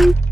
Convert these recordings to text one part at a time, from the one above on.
How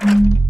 can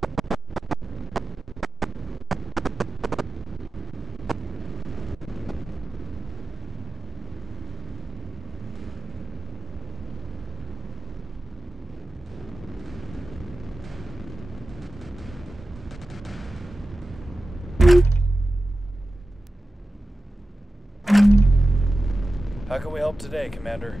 we help today, Commander?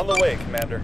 On the way, Commander.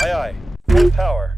Aye aye. Full power.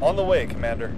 On the way, Commander.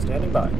Standing by.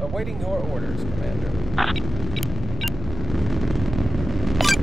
Awaiting your orders, Commander.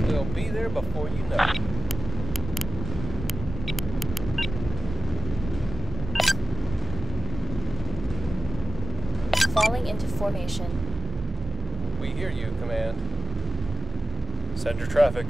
We'll be there before you know it. Falling into formation. We hear you, Command. Send your traffic.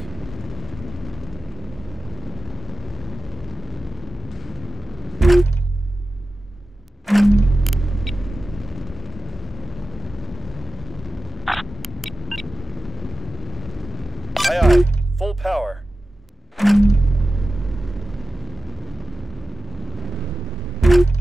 Aye aye. Full power.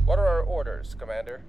What are our orders, Commander?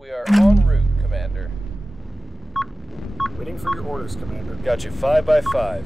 We are en route, Commander. Waiting for your orders, Commander. Got you five by five.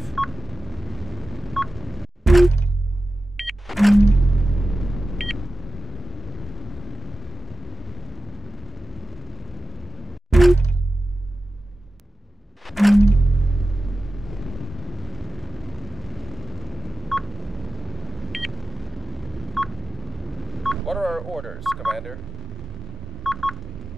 What are our orders, Commander?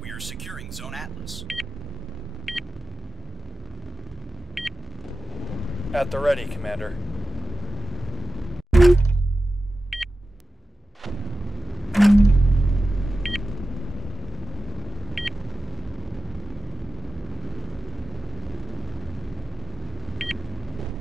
We are securing Zone Atlas. At the ready, Commander.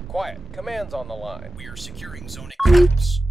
Quiet. Command's on the line. We are securing Zone Eclipse.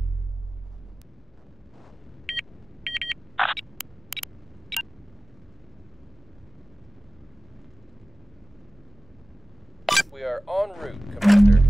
We are en route, Commander.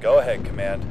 Go ahead, Command.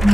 The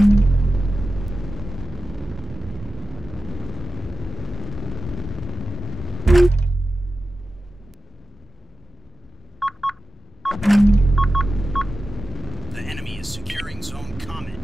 enemy is securing Zone Comet.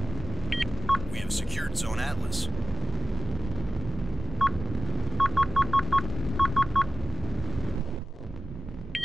We have secured Zone Atlas.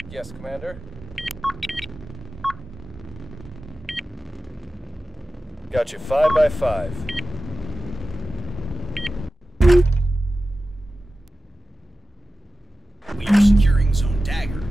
Yes, Commander. Got you five by five. We are securing Zone Dagger.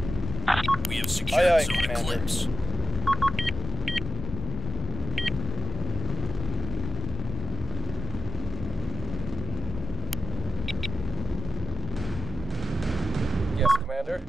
We have secured Aye, aye, Zone Commander. Eclipse. Yes, Commander.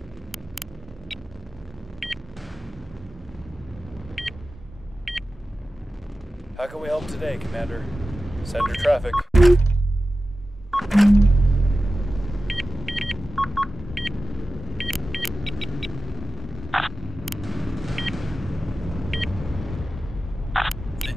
How can we help today, Commander? Send your traffic. The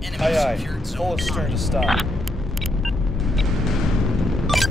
enemy Aye, aye. Secured Full Zone of stern to stop.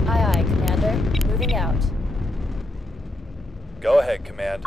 Aye, aye, Commander. Moving out. Go ahead, Command.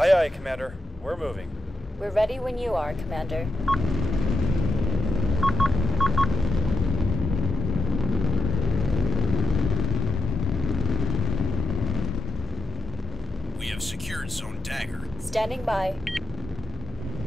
Aye, aye, Commander. We're moving. We're ready when you are, Commander. We have secured Zone Dagger. Standing by.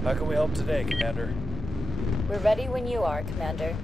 How can we help today, Commander? We're ready when you are, Commander.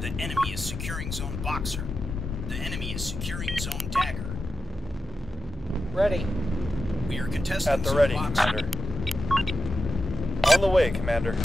The enemy is securing Zone Boxer. The enemy is securing Zone Dagger. Ready. We are contesting At the Zone ready, Boxer. Commander. On the way, Commander.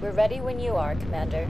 We're ready when you are, Commander.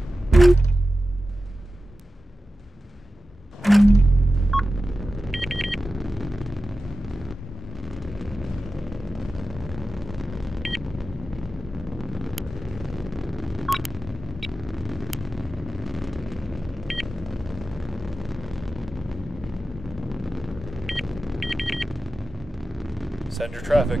Send your traffic.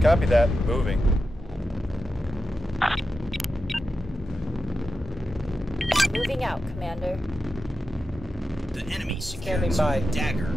Copy that. Moving. Moving out, Commander. The enemy securing Standing by. Dagger.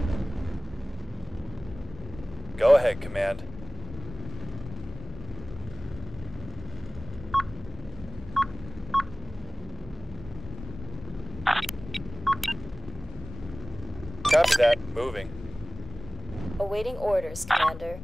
Awaiting orders, Commander.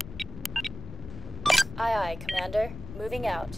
Aye aye, Commander. Moving out.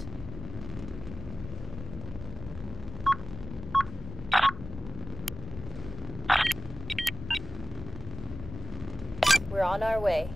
We're on our way.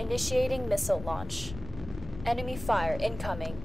Initiating missile launch. Enemy fire incoming.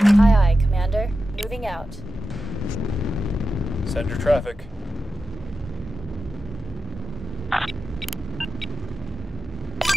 Aye aye, Commander. Moving out. Send your traffic.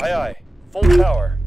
Aye aye. Full power.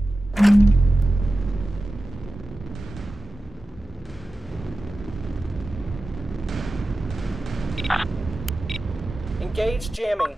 Engage jamming.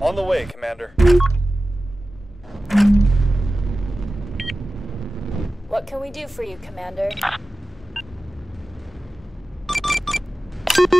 On the way, Commander. What can we do for you, Commander?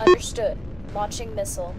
Understood. Launching missile.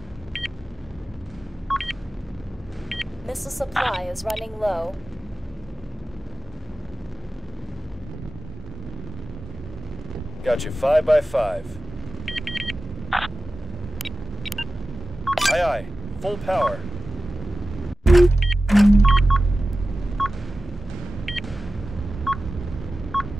Missile supply is running low. Got you five by five. Aye aye. Full power.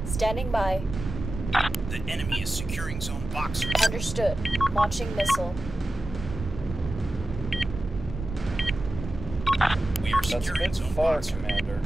Standing by. The enemy is securing Zone Boxer. Understood. Launching missile. We are That's a securing bit Zone far, Boxer. Commander.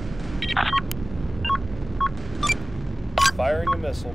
Firing a missile.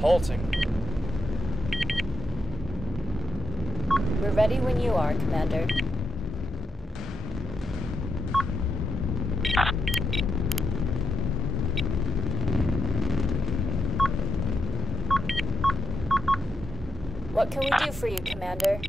Halting. We're ready when you are, Commander. What can we do for you, Commander?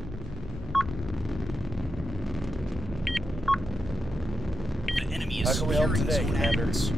The enemy How is can we help securing today, Zone Commander? Adams.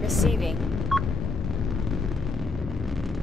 Receiving.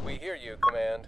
We hear you, Command.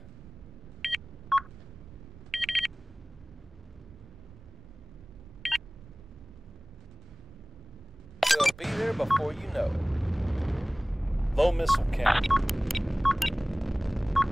They'll be there before you know it. Low missile count.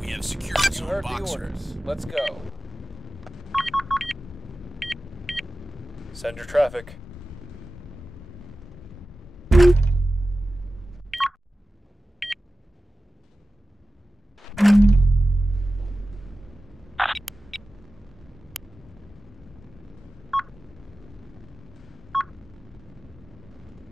We have secured You heard the orders. Let's go. Send your traffic.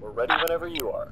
We're ready whenever you are.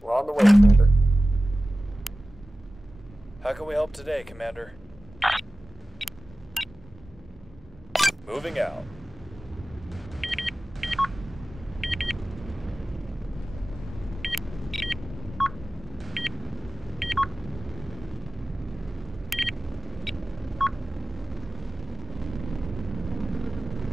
We're on the way, Commander. How can we help today, Commander? Moving out.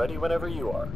Ready whenever you are.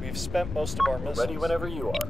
We've spent most of our missiles. Ready whenever you are.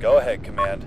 Go ahead, Command.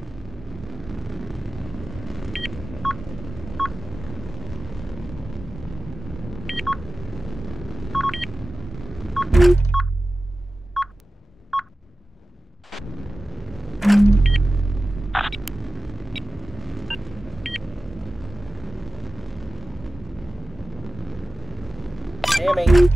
Jamming.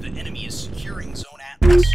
The enemy is securing Zone Atlas.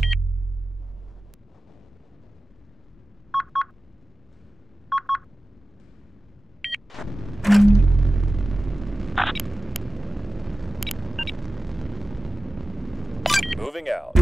Moving out.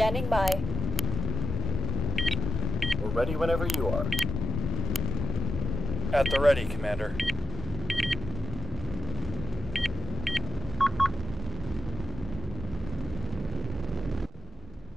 Standing by. We're ready whenever you are. At the ready, Commander.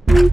The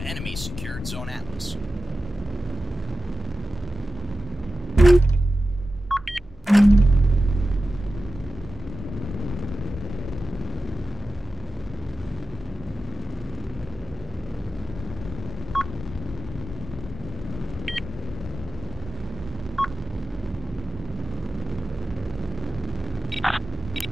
enemy secured Zone Atlas.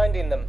Blinding them.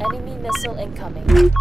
Enemy missile incoming.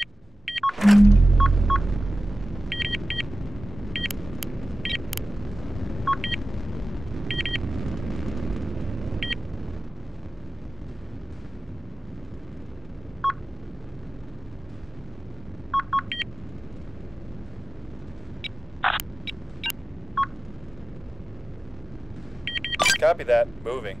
Copy that. Moving.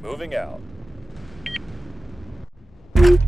Moving out. Aye,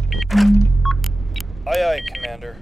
aye, Commander.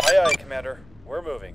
Aye, aye, Commander. We're moving.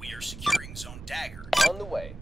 We are securing Zone Dagger. On the way.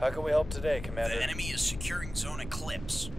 How can we help today, Commander? The enemy is securing Zone Eclipse.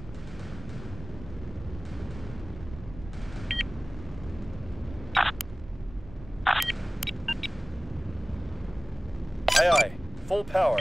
Aye, aye. Full power.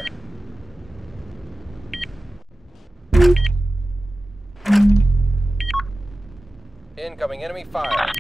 Incoming enemy fire.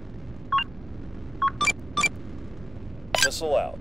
Missile out.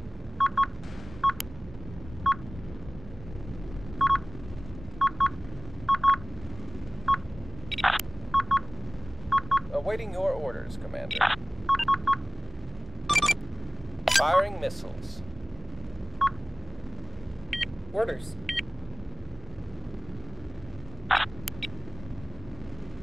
orders, Commander. Firing missiles. Orders.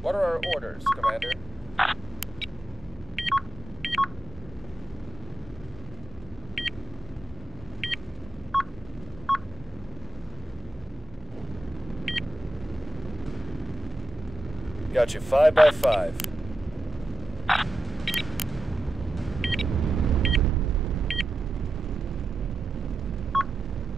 What are our orders, Commander? Got you five by five.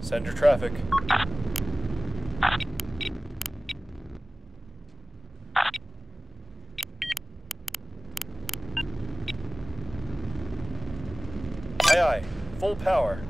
Send your traffic. Aye aye. Full power.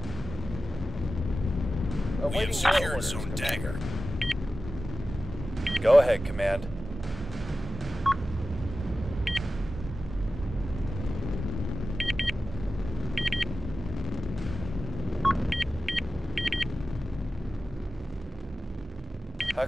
We have Awaiting secured Zone Dagger. Go ahead, Command.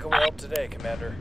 We help today, Commander?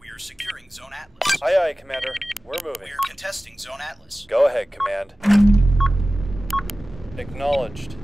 We are securing Zone Atlas. Aye aye, Commander. We're moving. We are contesting Zone Atlas. Go ahead, Command. Acknowledged.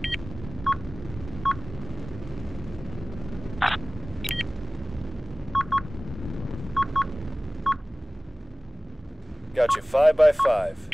Got you five by five.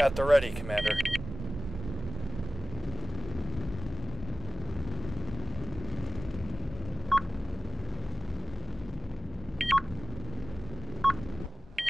At the ready, Commander.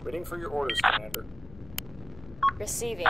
Waiting for your orders, Commander. Receiving.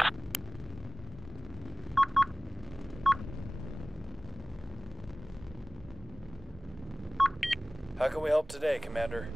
How can we help today, Commander?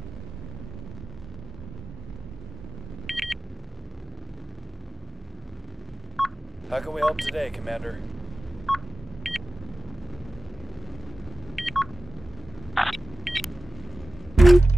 How can we help today, Commander?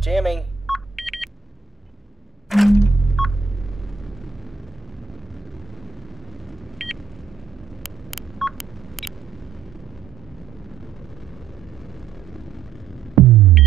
Jamming.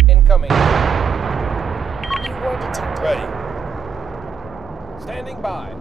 Incoming. New war detected. Ready. Standing by.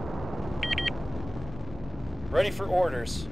Ready for orders.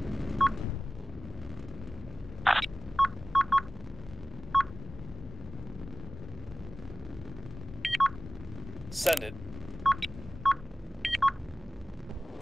Send it.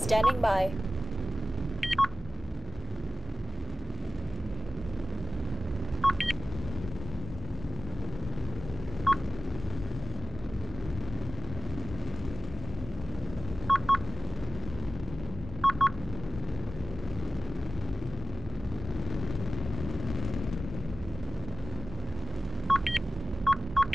Standing by.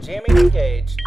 Jamming engaged.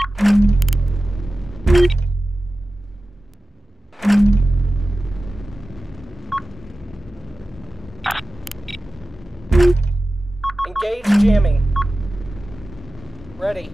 Engage jamming. Ready.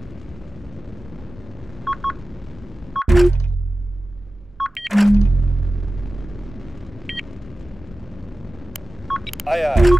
Aye aye.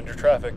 Send your traffic.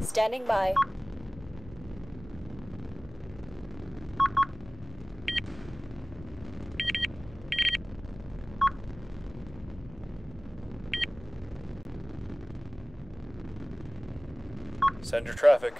Standing by. Send your traffic.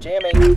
Jamming.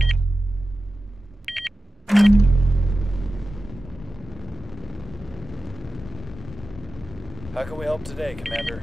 How can we help today, Commander?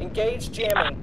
Engage jamming.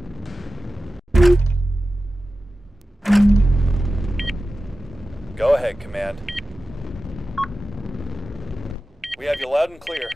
and clear.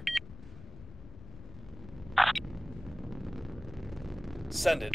Send it.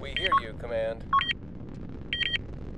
We hear you, Command.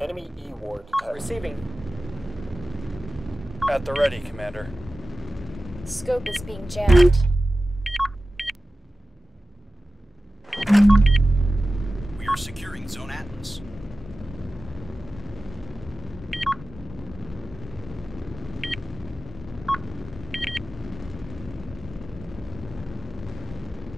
Enemy EWAR Receiving. At the ready, Commander. Scope is being jammed. We are securing Zone Atlas.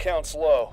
Count's low.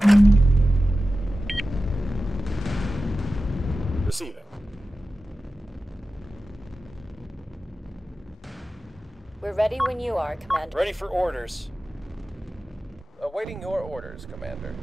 Receiving. We're ready when you are, Commander. Ready for orders. Awaiting your orders, Commander.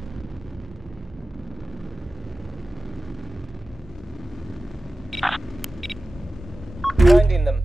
Finding them.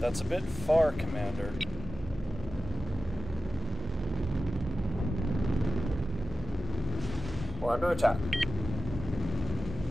That's a bit far, Commander. We're under attack.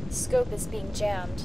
Scope is being jammed.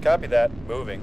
Copy that. Moving.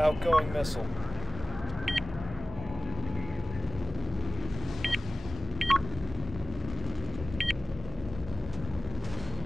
Outgoing missile.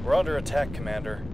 We're under attack, Commander.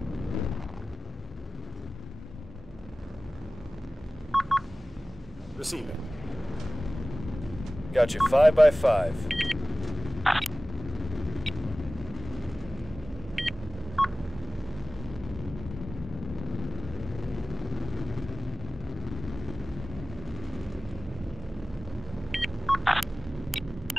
Got you five by five.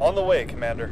On the way, Commander.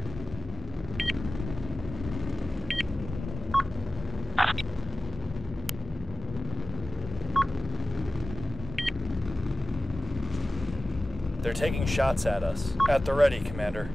They're taking shots at us. At the ready, Commander.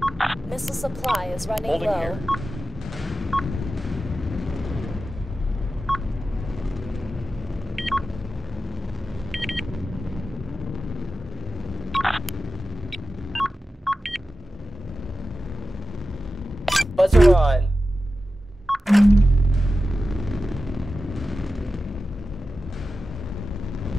Missile supply is running Holding low. here. Buzzer on.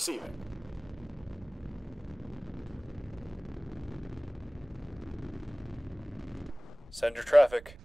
Receiving. Send your traffic.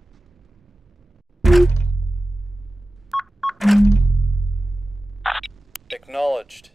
Acknowledged.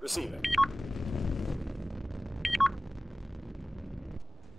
Receiving.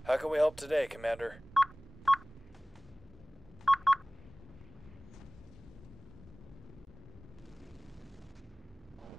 How can we help today, Commander?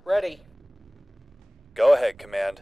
Ready. Go ahead, Command.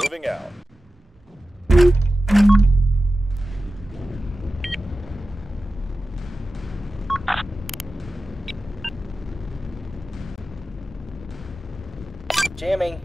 Moving out. Jamming.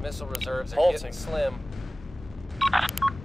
Missile reserves are Halting. getting slim.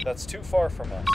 That's too far from us.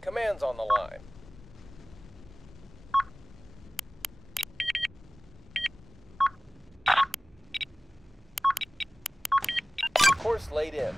Command's on the line. Course laid in.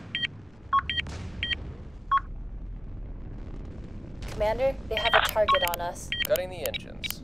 Commander, they have a target on us. Cutting the engines.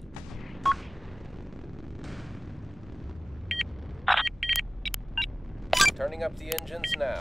Turning up the engines now.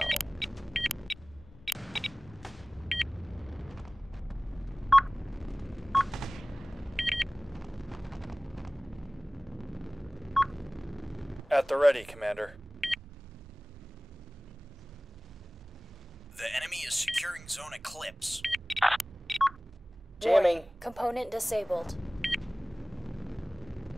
At the ready, Commander. The enemy is securing Zone Eclipse. Jamming. Warning, component disabled.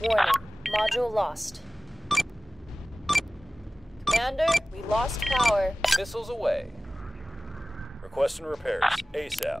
Warning, module lost. Commander, we lost power. Missiles away. Requesting repairs. ASAP.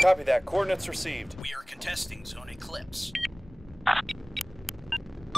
Copy that. Coordinates received. We are contesting Zone Eclipse.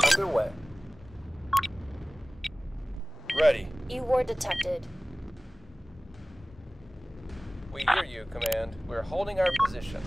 Underway. Ready. EWAR detected. We hear you, Command. We're holding our position.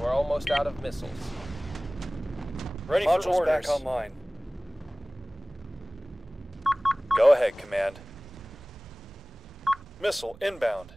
We're almost out of missiles. Ready for Modules orders. back online. Go ahead, Command. Missile inbound.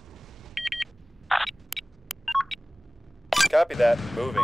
Copy that. Moving.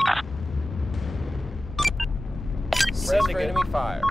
Brace Sending for enemy fire.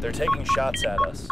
They're taking shots at us.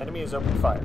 Enemy is open fire.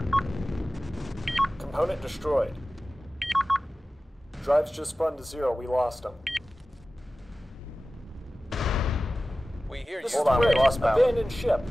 Component destroyed. Drives just spun to zero. We lost them. We hear This you. is the on, we bridge. lost power. Abandoned ship.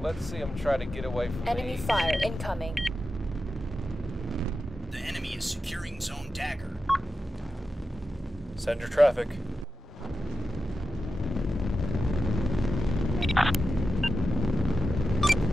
Let's see him try to get away from Enemy me. fire incoming. The enemy is securing Zone Dagger. Send your traffic.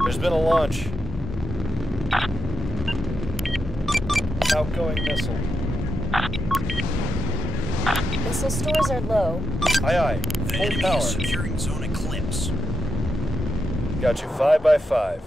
There's been a launch. Outgoing missile. Missile stores are low. Aye aye. The Full enemy power. is securing Zone Eclipse. Got you five by five.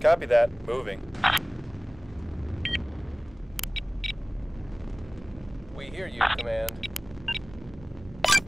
Copy that. Moving. We hear you, Command.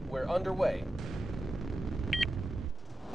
We're underway.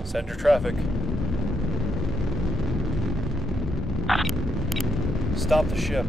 Send your traffic. Stop the ship.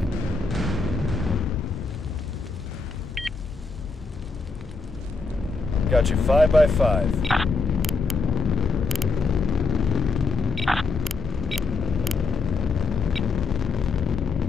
Got you five by five.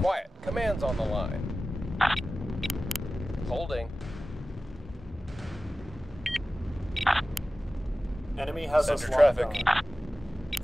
Quiet. Command's on the line. Has Send us traffic. on.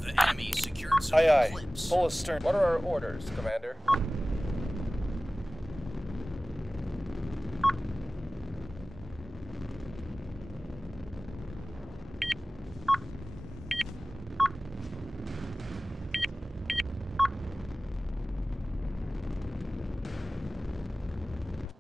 The enemy secured Zone Aye aye. Eclipse. Full astern. What are our orders, Commander?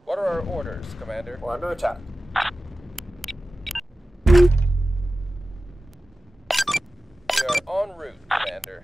What are our orders, Commander? We're under attack. We are en route, Commander.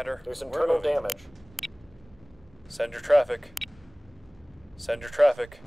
Aye, There's internal damage. Send your traffic. Send your traffic.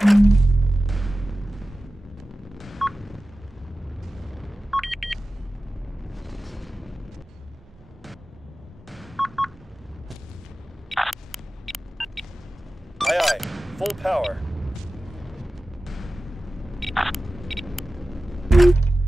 Aye aye. Full power.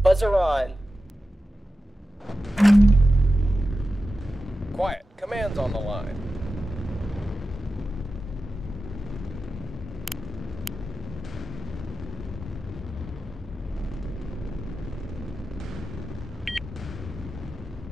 Buzzer on. Quiet. Command's on the line.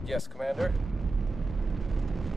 Yes, Commander.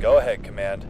Go ahead, Command.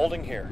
Holding here.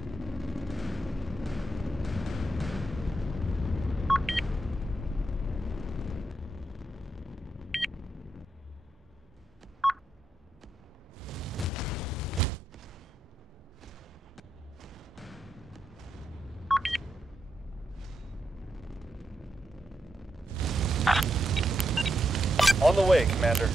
the way, Commander.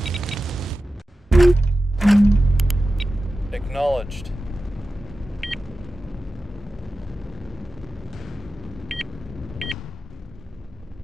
Acknowledged.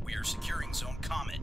We are securing Zone Comet.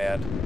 Go ahead, Command.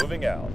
Moving out.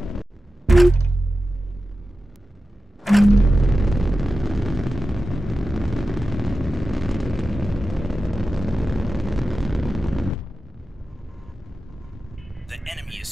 The enemy is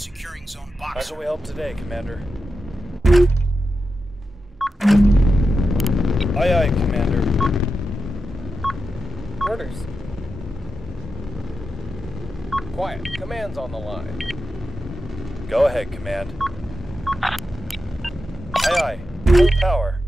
Zone How can we help today, Commander? Aye, aye, Commander. Orders. Quiet. Command's on the line. Go ahead, Command. Aye, aye. Full power.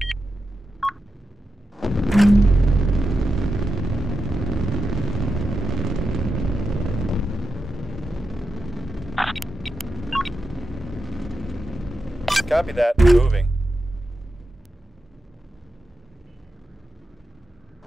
Copy that. Moving.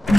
The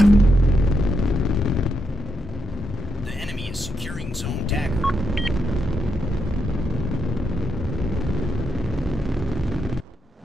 enemy is securing Zone Dagger.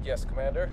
Yes, Commander.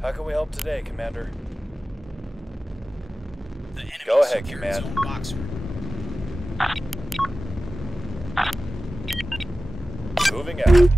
How can we help today, Commander? Go ahead, Command. Moving out.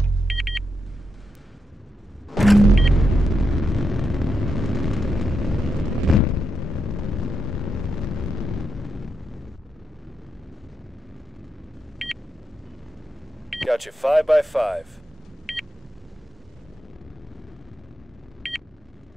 Got you five by five.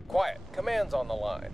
Quiet. Command's on the line.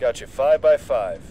Got you five by five.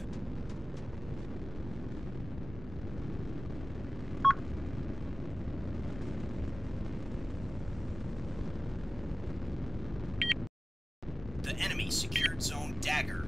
The enemy secured Zone Dagger.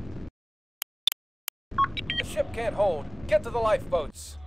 The ship can't hold. Get to the lifeboats.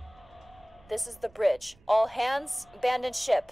This is the bridge. All hands, abandon ship.